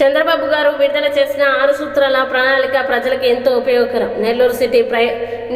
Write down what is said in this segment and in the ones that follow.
చంద్రబాబు గారు విడుదల చేసిన ఆరు సూత్రాల ప్రణాళిక ప్రజలకు ఎంతో ఉపయోగకరం. నెల్లూరు సిటీ ప్రై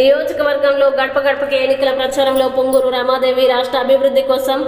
నియోజకవర్గంలో గడప గడపకి ఎన్నికల ప్రచారంలో పొంగూరు రమాదేవి రాష్ట్ర అభివృద్ధి కోసం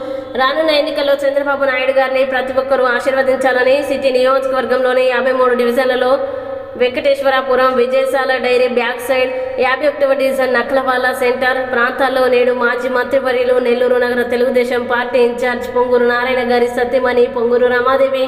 రానున్న ఎన్నికల్లో చంద్రబాబు నాయుడు గారిని ప్రతి ఒక్కరూ ఆశీర్వదించాలని సిటీ నియోజకవర్గంలోని యాభై మూడు డివిజన్లలో వెంకటేశ్వరాపురం విజయశాల డైరీ బ్యాక్ సైడ్ యాభై ఒకటవ డివిజన్ నక్లవాలా సెంటర్ ప్రాంతాల్లో నేడు మాజీ మంత్రివర్యులు నెల్లూరు నగర తెలుగుదేశం పార్టీ ఇన్ఛార్జ్ పొంగూరు నారాయణ గారి సత్యమణి పొంగూరు రమాదేవి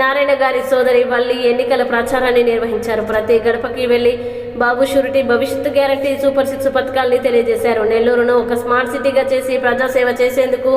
నారాయణ గారి సోదరి వల్లి ఎన్నికల ప్రచారాన్ని నిర్వహించారు. ప్రతి గడపకి వెళ్ళి బాబు షూరిటీ భవిష్యత్తు గ్యారంటీ సూపర్ సిక్స్ పథకాల్ని తెలియజేశారు. నెల్లూరును ఒక స్మార్ట్ సిటీగా చేసి ప్రజాసేవ చేసేందుకు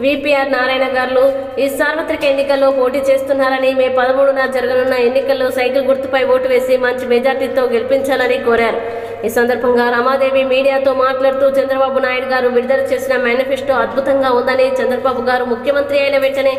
విపిఆర్ నారాయణ గారు ఈ సార్వత్రిక ఎన్నికల్లో పోటీ చేస్తున్నారని మే పదమూడున జరగనున్న ఎన్నికల్లో సైకిల్ గుర్తుపై ఓటు వేసి మంచి మెజార్టీతో గెలిపించాలని కోరారు. ఈ సందర్భంగా రమాదేవి మీడియాతో మాట్లాడుతూ చంద్రబాబు నాయుడు గారు విడుదల చేసిన మేనిఫెస్టో అద్భుతంగా ఉందని చంద్రబాబు గారు ముఖ్యమంత్రి అయిన వెంటనే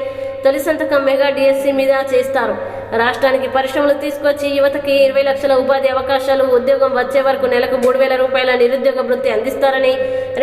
తొలి సంతకం మెగా డిఎస్సీ మీద చేస్తారు. రాష్ట్రానికి పరిశ్రమలు తీసుకొచ్చి యువతకి ఇరవై లక్షల ఉపాధి అవకాశాలు ఉద్యోగం వచ్చే వరకు నెలకు మూడు వేల రూపాయల నిరుద్యోగ వృత్తి అందిస్తారని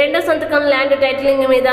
రెండో సంతకం ల్యాండ్ టైటిలింగ్ మీద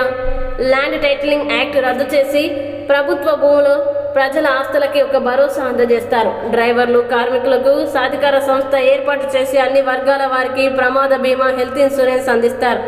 ల్యాండ్ టైటిలింగ్ యాక్ట్ రద్దు చేసి ప్రభుత్వ భూములు ప్రజల ఆస్తులకి ఒక భరోసా అందజేస్తారు. డ్రైవర్లు కార్మికులకు సాధికార సంస్థ ఏర్పాటు చేసి అన్ని వర్గాల వారికి ప్రమాద బీమా హెల్త్ ఇన్సూరెన్స్ అందిస్తారు.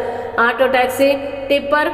ఆటో టాక్సీ టిప్పర్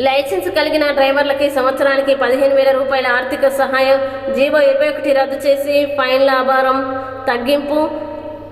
లైసెన్స్ కలిగిన డ్రైవర్లకి సంవత్సరానికి పదిహేను వేల రూపాయల ఆర్థిక సహాయం. జీవో ఇరవై ఒకటి రద్దు చేసి ఫైన్ల భారం తగ్గింపు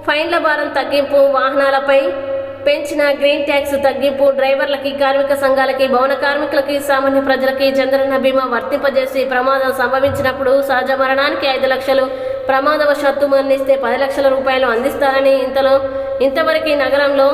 ఫైన్ల భారం తగ్గింపు వాహనాలపై పెంచిన గ్రీన్ ట్యాక్స్ తగ్గింపు డ్రైవర్లకి కార్మిక సంఘాలకి భవన కార్మికులకి సామాన్య ప్రజలకి చంద్రన్న బీమా వర్తింపజేసి ప్రమాదం సంభవించినప్పుడు సహజ మరణానికి ఐదు లక్షలు ప్రమాదవశాత్తు మరణిస్తే పది లక్షల రూపాయలు అందిస్తారని ఇంతలో ఇంతవరకు నగరంలో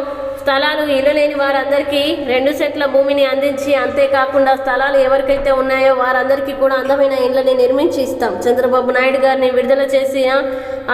స్థలాలు ఇల్లు లేని వారందరికీ రెండు సెట్ల భూమిని అందించి అంతేకాకుండా స్థలాలు ఎవరికైతే ఉన్నాయో వారందరికీ కూడా అందమైన ఇళ్ళని నిర్మించి ఇస్తాం. చంద్రబాబు నాయుడు గారిని విడుదల చేసి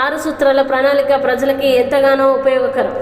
ఆరు సూత్రాల ప్రణాళిక ప్రజలకి ఎంతగానో ఉపయోగకరం.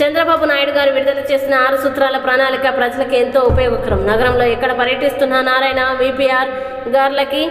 చంద్రబాబు నాయుడు గారు విడుదల చేసిన ఆరు సూత్రాల ప్రణాళిక ప్రజలకు ఎంతో ఉపయోగకరం. నగరంలో ఎక్కడ పర్యటిస్తున్న నారాయణ విపిఆర్ గార్లకి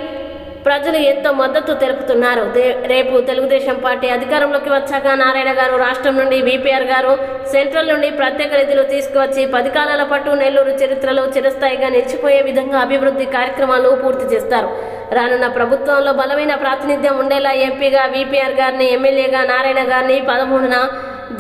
ప్రజలు ఎంతో మద్దతు తెలుపుతున్నారు రేపు తెలుగుదేశం పార్టీ అధికారంలోకి వచ్చాక నారాయణ గారు రాష్ట్రం నుండి బీపీఆర్ గారు సెంట్రల్ నుండి ప్రత్యేక నిధులు తీసుకువచ్చి పది కాలాల పాటు నెల్లూరు చరిత్రలో చిరస్థాయిగా నిలిచిపోయే విధంగా అభివృద్ధి కార్యక్రమాలు పూర్తి చేస్తారు. రానున్న ప్రభుత్వంలో బలమైన ప్రాతినిధ్యం ఉండేలా ఎంపీగా వీపీఆర్ గారిని ఎమ్మెల్యేగా నారాయణ గారిని పదమూడున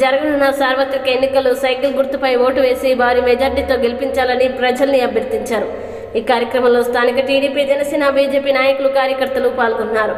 జరగనున్న సార్వత్రిక ఎన్నికలు సైకిల్ గుర్తుపై ఓటు వేసి భారీ మెజార్టీతో గెలిపించాలని ప్రజల్ని అభ్యర్థించారు. ఈ కార్యక్రమంలో స్థానిక టీడీపీ జనసేన బీజేపీ నాయకులు కార్యకర్తలు పాల్గొన్నారు.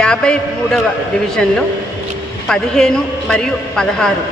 యాభై మూడవ డివిజన్లో పదిహేను మరియు పదహారు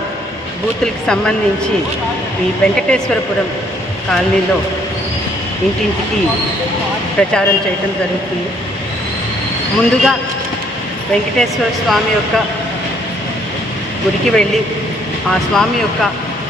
బూతులకు సంబంధించి ఈ వెంకటేశ్వరపురం కాలనీలో ఇంటింటికి ప్రచారం చేయటం జరుగుతుంది. ముందుగా వెంకటేశ్వర స్వామి యొక్క గుడికి వెళ్ళి ఆ స్వామి యొక్క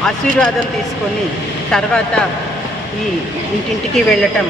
ఆశీర్వాదం తీసుకొని తర్వాత ఈ ఇంటింటికి వెళ్ళటం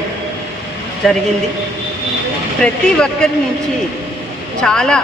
జరిగింది. ప్రతి ఒక్కరి నుంచి చాలా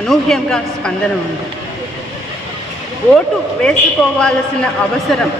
అనూహ్యంగా స్పందన ఉంది. ఓటు వేసుకోవాల్సిన అవసరం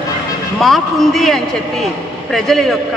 మాకుంది అని చెప్పి ప్రజల యొక్క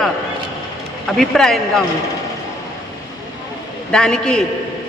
అభిప్రాయంగా ఉంది. దానికి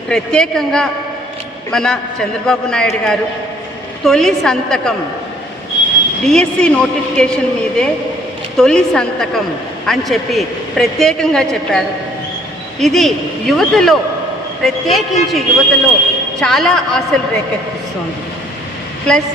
ప్రత్యేకంగా మన చంద్రబాబు నాయుడు గారు తొలి సంతకం డిఎస్సి నోటిఫికేషన్ మీదే తొలి సంతకం అని చెప్పి ప్రత్యేకంగా చెప్పారు. ఇది యువతలో ప్రత్యేకించి యువతలో చాలా ఆశలు రేకెత్తిస్తోంది. ప్లస్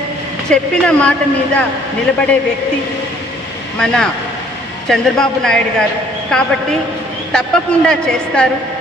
చెప్పిన మాట మీద నిలబడే వ్యక్తి మన చంద్రబాబు నాయుడు గారు. కాబట్టి తప్పకుండా చేస్తారు.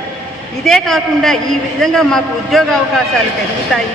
ఇదే కాకుండా ఈ విధంగా మాకు ఉద్యోగ అవకాశాలు పెరుగుతాయి.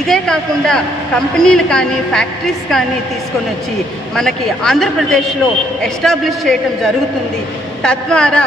ఇదే కాకుండా కంపెనీలు కానీ ఫ్యాక్టరీస్ కానీ తీసుకొని వచ్చి మనకి ఆంధ్రప్రదేశ్లో ఎస్టాబ్లిష్ చేయటం జరుగుతుంది. తద్వారా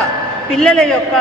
పిల్లల యొక్క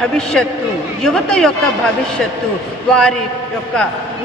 భవిష్యత్తు యువత యొక్క భవిష్యత్తు వారి యొక్క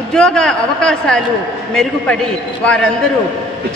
ఉద్యోగ అవకాశాలు మెరుగుపడి వారందరూ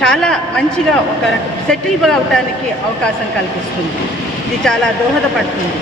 చాలా మంచిగా ఒక సెటిల్ అవడానికి అవకాశం కల్పిస్తుంది. ఇది చాలా దోహదపడుతుంది.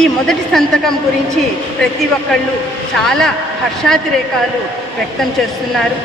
ఈ మొదటి సంతకం గురించి ప్రతి ఒక్కళ్ళు చాలా హర్షాతిరేకాలు వ్యక్తం చేస్తున్నారు.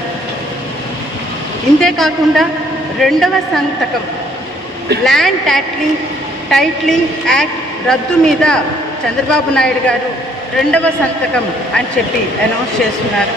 ఇంతేకాకుండా రెండవ సంతకం ల్యాండ్ ట్యాక్లింగ్ టైట్లింగ్ యాక్ట్ రద్దు మీద చంద్రబాబు నాయుడు గారు రెండవ సంతకం అని చెప్పి అనౌన్స్ చేస్తున్నారు.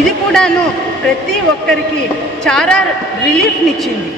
ఇది కూడాను ప్రతి ఒక్కరికి చాలా రిలీఫ్నిచ్చింది.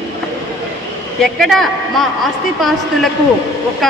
ఎక్కడ మా ఆస్తిపాస్తులకు ఒక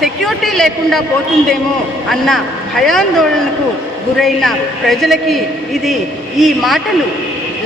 సెక్యూరిటీ లేకుండా పోతుందేమో అన్న భయాందోళనకు గురైన ప్రజలకి ఇది ఈ మాటలు.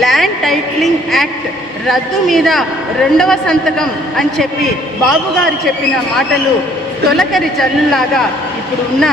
ల్యాండ్ టైట్లింగ్ యాక్ట్ రద్దు మీద రెండవ సంతకం అని చెప్పి బాబుగారు చెప్పిన మాటలు తొలకరి జల్లులాగా ఇప్పుడు ఉన్న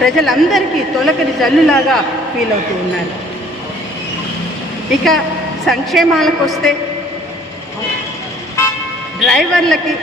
ప్రజలందరికీ తొలకరి జల్లులాగా ఫీల్ అవుతూ ఉన్నారు. ఇక సంక్షేమాలకు వస్తే డ్రైవర్లకి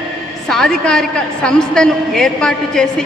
సాధికారిక సంస్థను ఏర్పాటు చేసి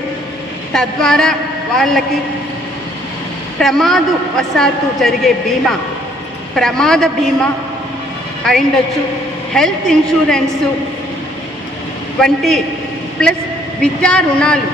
తద్వారా వాళ్ళకి ప్రమాదు వశాత్తు జరిగే బీమా ప్రమాద బీమా అయిండొచ్చు. హెల్త్ ఇన్సూరెన్సు వంటి ప్లస్ విద్యా రుణాలు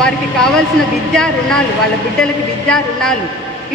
వారికి కావాల్సిన విద్యా రుణాలు వాళ్ళ బిడ్డలకి విద్యా రుణాలు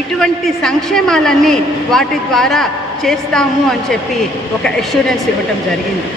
ఇటువంటి సంక్షేమాలన్నీ వాటి ద్వారా చేస్తాము అని చెప్పి ఒక అష్యూరెన్స్ ఇవ్వటం జరిగింది.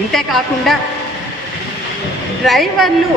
ఇంతేకాకుండా డ్రైవర్లు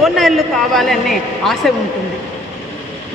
ఓనర్లు కావాలనే ఆశ ఉంటుంది.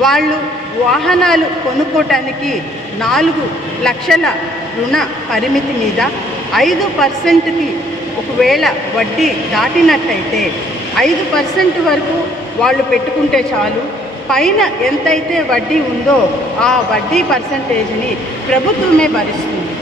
వాళ్ళు వాహనాలు కొనుక్కోటానికి నాలుగు లక్షల రుణ పరిమితి మీద ఐదు పర్సెంట్కి ఒకవేళ వడ్డీ దాటినట్టయితే ఐదు పర్సెంట్ వరకు వాళ్ళు పెట్టుకుంటే చాలు. పైన ఎంతైతే వడ్డీ ఉందో ఆ వడ్డీ పర్సంటేజ్ని ప్రభుత్వమే భరిస్తుంది.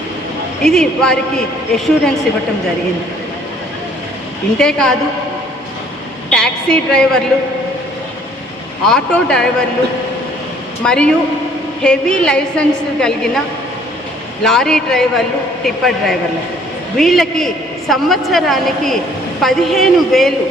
ఇది వారికి ఎష్యూరెన్స్ ఇవ్వటం జరిగింది. ఇంతే కాదు ట్యాక్సీ డ్రైవర్లు ఆటో డ్రైవర్లు మరియు హెవీ లైసెన్స్ కలిగిన లారీ డ్రైవర్లు టిప్పర్ డ్రైవర్లు. వీళ్ళకి సంవత్సరానికి పదిహేను వేలు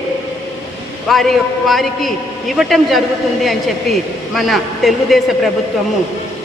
వారి వారికి ఇవ్వటం జరుగుతుంది అని చెప్పి మన తెలుగుదేశ ప్రభుత్వము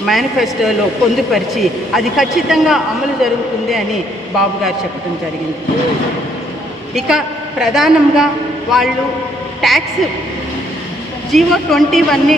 మేనిఫెస్టోలో పొందుపరిచి అది ఖచ్చితంగా అమలు జరుగుతుంది అని బాబు గారు చెప్పడం జరిగింది. ఇక ప్రధానంగా వాళ్ళు ట్యాక్స్ జీవో ట్వంటీ వన్ని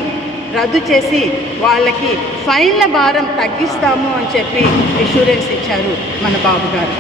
రద్దు చేసి వాళ్ళకి ఫైన్ల భారం తగ్గిస్తాము అని చెప్పి ఇన్సూరెన్స్ ఇచ్చారు మన బాబు గారు.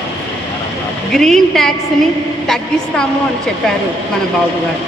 గ్రీన్ ట్యాక్స్ని తగ్గిస్తాము అని చెప్పారు మన బాబు గారు.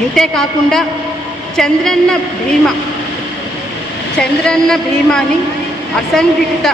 ఇంతే కాకుండా చంద్రన్న భీమా చంద్రన్న భీమాని అసంఘటిత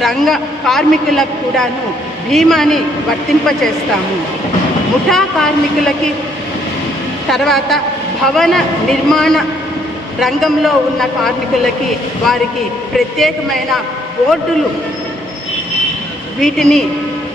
రంగ కార్మికులకు కూడాను బీమాని వర్తింపచేస్తాము. ముఠా కార్మికులకి తర్వాత భవన నిర్మాణ రంగంలో ఉన్న కార్మికులకి వారికి ప్రత్యేకమైన బోర్డులు వీటిని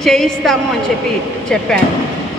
చేయిస్తాము అని చెప్పి చెప్పారు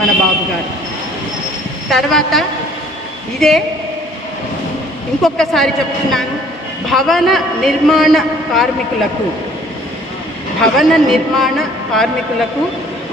మన బాబు గారు. తర్వాత ఇదే ఇంకొకసారి చెప్తున్నాను. భవన నిర్మాణ కార్మికులకు భవన నిర్మాణ కార్మికులకు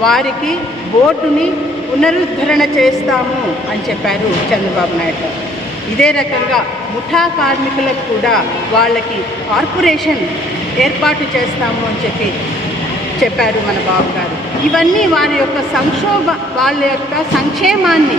వారికి బోర్డుని పునరుద్ధరణ చేస్తాము అని చెప్పారు చంద్రబాబు నాయుడు ఇదే రకంగా ముఠా కార్మికులకు కూడా వాళ్ళకి కార్పొరేషన్ ఏర్పాటు చేస్తాము అని చెప్పి చెప్పారు మన బాబు గారు. ఇవన్నీ వారి యొక్క సంక్షోభ వాళ్ళ యొక్క సంక్షేమాన్ని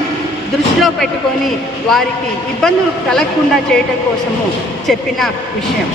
దృష్టిలో పెట్టుకొని వారికి ఇబ్బందులు కలగకుండా చేయటం కోసము చెప్పిన విషయం.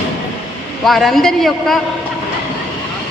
వారందరి యొక్క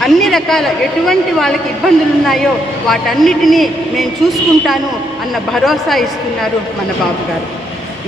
అన్ని రకాల ఎటువంటి వాళ్ళకి ఇబ్బందులు ఉన్నాయో వాటన్నిటినీ నేను చూసుకుంటాను అన్న భరోసా ఇస్తున్నారు మన బాబు గారు.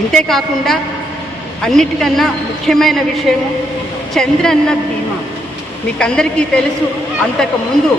ఇంతే కాకుండా అన్నిటికన్నా ముఖ్యమైన విషయము చంద్రన్న బీమా మీకందరికీ తెలుసు అంతకుముందు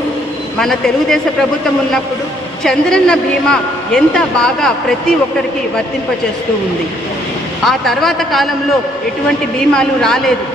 మన తెలుగుదేశ ప్రభుత్వం ఉన్నప్పుడు చంద్రన్న బీమా ఎంత బాగా ప్రతి ఒక్కరికి వర్తింపచేస్తూ ఉంది. ఆ తర్వాత కాలంలో ఎటువంటి బీమాలు రాలేదు.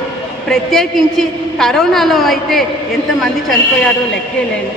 ప్రత్యేకించి కరోనాలో అయితే ఎంతమంది చనిపోయారో లెక్కేలేను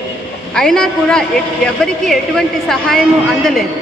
అయినా కూడా ఎవరికి ఎవరికీ ఎటువంటి సహాయము అందలేదు.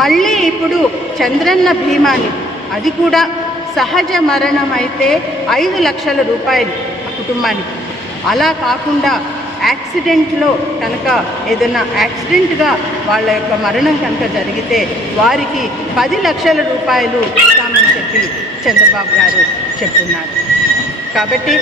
మళ్ళీ ఇప్పుడు చంద్రన్న భీమాని అది కూడా సహజ మరణం అయితే ఐదు లక్షల రూపాయలు ఆ కుటుంబానికి. అలా కాకుండా యాక్సిడెంట్లో కనుక ఏదైనా యాక్సిడెంట్గా వాళ్ళ యొక్క మరణం కనుక జరిగితే వారికి పది లక్షల రూపాయలు ఇస్తామని చెప్పి చంద్రబాబు గారు చెప్తున్నారు. కాబట్టి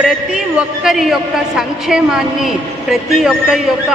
ప్రతి ఒక్కరి యొక్క సంక్షేమాన్ని ప్రతి ఒక్కరి యొక్క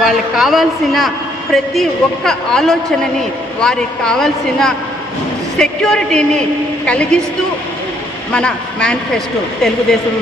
వాళ్ళకి కావాల్సిన ప్రతి ఒక్క ఆలోచనని వారికి కావాల్సిన సెక్యూరిటీని కలిగిస్తూ మన మేనిఫెస్టో తెలుగుదేశం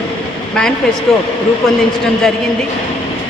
మేనిఫెస్టో రూపొందించడం జరిగింది.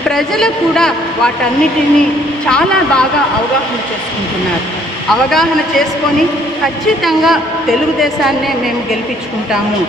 ప్రజలు కూడా వాటన్నిటినీ చాలా బాగా అవగాహన చేసుకుంటున్నారు. అవగాహన చేసుకొని ఖచ్చితంగా తెలుగుదేశాన్నే మేము గెలిపించుకుంటాము.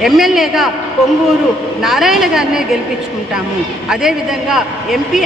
ఎమ్మెల్యేగా పొంగూరు నారాయణ గారినే గెలిపించుకుంటాము. అదేవిధంగా ఎంపీ